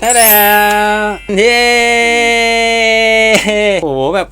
แท้แล้วเย้โอ้โหแบบ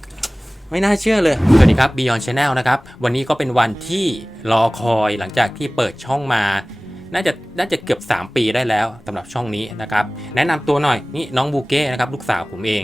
ไม่น่าเชื่อเลย สวัสดีครับ Beyond Channel นะครับ วันนี้ก็เป็นวันที่รอคอยหลังจากที่เปิดช่องมา น่าจะน่าจะเกือบ 3 ปีได้แล้วสำหรับช่องนี้นะครับ แนะนำตัวหน่อย นี่น้องบูเก้นะครับ ลูกสาวผมเอง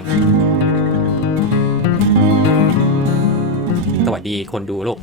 สวัสดีคนดูลูก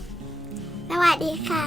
สวัสดีค่ะ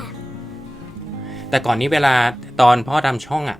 แต่ก่อนนี้เวลาตอนพ่อทำช่องอะ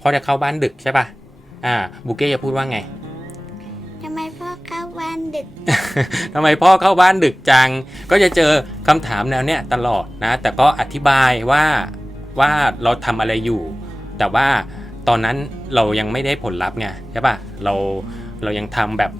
พ่อจะเข้าบ้านดึกใช่ป่ะ อ่าบูเก้จะพูดว่าไงทำไมพ่อเข้าวันดึก ทำไมพ่อเข้าบ้านดึกจัง ก็จะเจอคำถามแนวเนี้ยตลอดนะ แต่ก็อธิบายว่าว่าเราทำอะไรอยู่ แต่ว่าตอนนั้นเรายังไม่ได้ผลลัพธ์ไงใช่ป่ะเราเรายังทำแบบ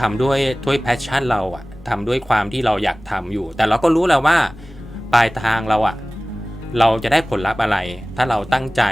ทำด้วยด้วยแพชชั่นเราอะทำด้วยความที่เราอยากทำอยู่ แต่เราก็รู้แล้วว่าปลายทางเราอะเราจะได้ผลลัพธ์อะไร ถ้าเราตั้งใจ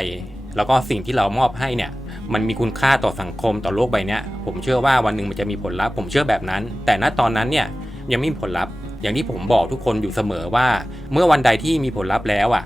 แล้วก็สิ่งที่เรามอบให้เนี่ย มันมีคุณค่าต่อสังคมต่อโลกใบนี้ผมเชื่อว่าวันหนึ่งมันจะมีผลลัพธ์ผมเชื่อแบบนั้น แต่ณตอนนั้นเนี่ยยังไม่มีผลลัพธ์ อย่างที่ผมบอกทุกคนอยู่เสมอว่า เมื่อวันใดที่มีผลลัพธ์แล้วอะ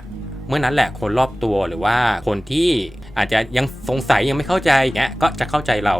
เมื่อนั้นแหละคนรอบตัวหรือว่าคนที่อาจจะยังสงสัยยังไม่เข้าใจเงี้ยก็จะเข้าใจเรา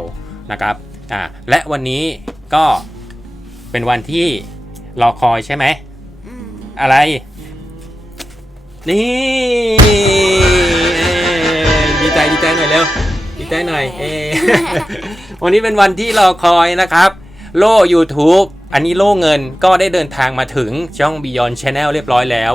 นะครับอ่าและวันนี้ก็เป็นวันที่รอคอยใช่ไหมอะไร นี่ดีใจดีใจหน่อยเร็ว ใจหน่อยเอ้วันนี้เป็นวันที่รอคอยนะครับ โล่ YouTube อันนี้โล่เงินก็ได้เดินทางมาถึงช่อง Beyond Channel เรียบร้อยแล้ว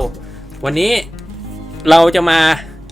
วันนี้เราจะมา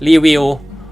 รีวิว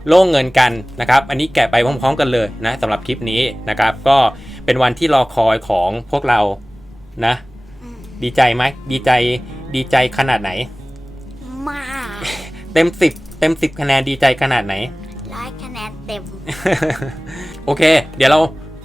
โล่เงินกันนะครับ อันนี้แกะไปพร้อมๆกันเลยนะสำหรับคลิปนี้นะครับ ก็เป็นวันที่รอคอยของพวกเรานะอืมดีใจไหมดีใจดีใจขนาดไหน มาก เต็มสิบเต็มสิบคะแนนดีใจขนาดไหน โอเค เดี๋ยวเรา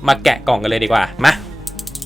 มาแกะกล่องกันเลยดีกว่า มา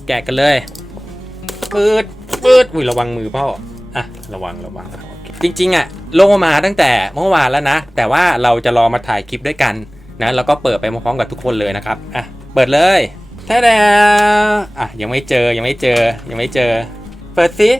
แกะกันเลยปืดปืดอุ้ยระวังมือพ่ออะระวังระวังจริงๆอะโลมาตั้งแต่เมื่อวานแล้วนะ แต่ว่าเราจะรอมาถ่ายคลิปด้วยกันนะแล้วก็เปิดไปพร้อมกับทุกคนเลยนะครับอะเปิดเลยแท้แล้วอะยังไม่เจอยังไม่เจอยังไม่เจอ เปิดสิ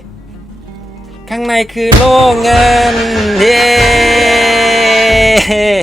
ข้างในคือโล่เงินเย้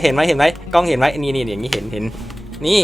เห็นไหมเห็นไหมกล้องเห็นไหมนี่นี่อย่างนี้เห็นเห็นนี่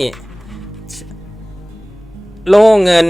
โล่เงิน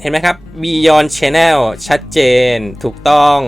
เห็นไหมครับ Beyond Channel ชัดเจนถูกต้อง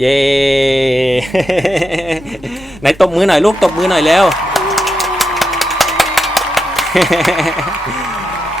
เย้ไหนตบมือหน่อยลูกตบมือหน่อยแล้ว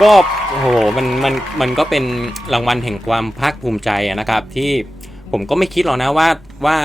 ก็โอ้โหมันมันมันก็เป็นรางวัลแห่งความภาคภูมิใจนะครับ ที่ผมก็ไม่คิดหรอกนะว่าว่า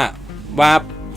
ว่า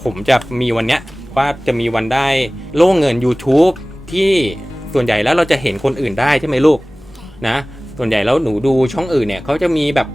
ผมจะมีวันเนี้ยว่าจะมีวันได้โล่งเงิน YouTube ที่ส่วนใหญ่แล้วเราจะเห็นคนอื่นได้ใช่ไหมลูกนะส่วนใหญ่แล้วหนูดูช่องอื่นเนี่ยเขาจะมีแบบ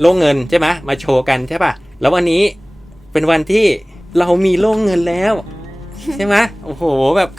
โล่งเงินใช่ไหมมาโชว์กันใช่ป่ะแล้ววันนี้เป็นวันที่เรามีโล่งเงินแล้ว ใช่ไหมโอ้โหแบบ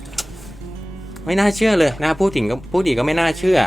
ไม่น่าเชื่อเลยนะพูดถึงก็พูดอีกก็ไม่น่าเชื่อ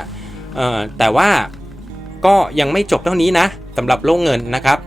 เออแต่ว่าก็ยังไม่จบเท่านี้นะสำหรับโล่งเงินนะครับ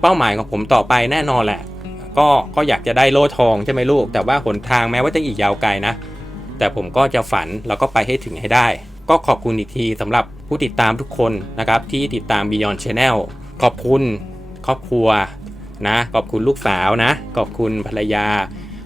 เป้าหมายของผมต่อไปแน่นอนแหละ ก็ก็อยากจะได้โล่ทองใช่ไหมลูก แต่ว่าหนทางแม้ว่าจะอีกยาวไกลนะ แต่ผมก็จะฝันแล้วก็ไปให้ถึงให้ได้ ก็ขอบคุณอีกทีสำหรับผู้ติดตามทุกคนนะครับ ที่ติดตาม Beyond Channel ขอบคุณครอบครัวนะ ขอบคุณลูกสาวนะ ขอบคุณภรรยา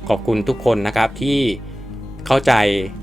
ขอบคุณทุกคนนะครับที่เข้าใจ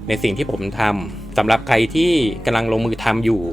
ในสิ่งที่ผมทำสำหรับใครที่กำลังลงมือทำอยู่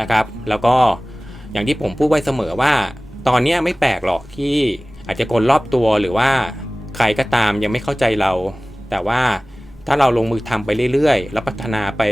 นะครับ แล้วก็อย่างที่ผมพูดไว้เสมอว่า ตอนนี้ไม่แปลกหรอกที่ อาจจะคนรอบตัวหรือว่าใครก็ตามยังไม่เข้าใจเรา แต่ว่าถ้าเราลงมือทำไปเรื่อยๆ แล้วพัฒนาไป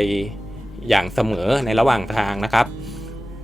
อย่างเสมอในระหว่างทางนะครับ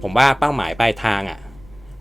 ผมว่าเป้าหมายปลายทางอะ่ะ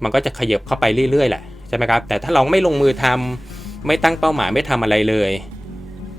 มันก็จะขยับเข้าไปเรื่อยๆแหละใช่ไหมครับ แต่ถ้าเราไม่ลงมือทำไม่ตั้งเป้าหมายไม่ทำอะไรเลย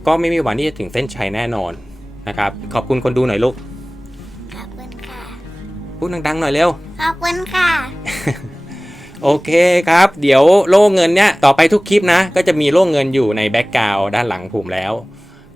ก็ไม่มีวันที่จะถึงเส้นชัยแน่นอนนะครับ ขอบคุณคนดูหน่อยลูก ขอบคุณค่ะ พูดดังๆหน่อยเร็ว ขอบคุณค่ะ โอเคครับ เดี๋ยวโล่เงินเนี่ยต่อไปทุกคลิปนะ ก็จะมีโล่เงินอยู่ในแบ็กกราวด์ด้านหลังผมแล้ว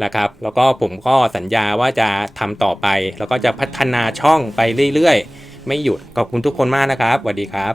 นะครับ แล้วก็ผมก็สัญญาว่าจะทำต่อไป แล้วก็จะพัฒนาช่องไปเรื่อยๆ ไม่หยุด ขอบคุณทุกคนมากนะครับสวัสดีครับ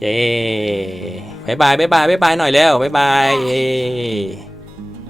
เย้บายบายบายบายบายบายหน่อยแล้วบายบายเย้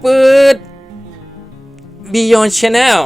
ปืด Beyond Channel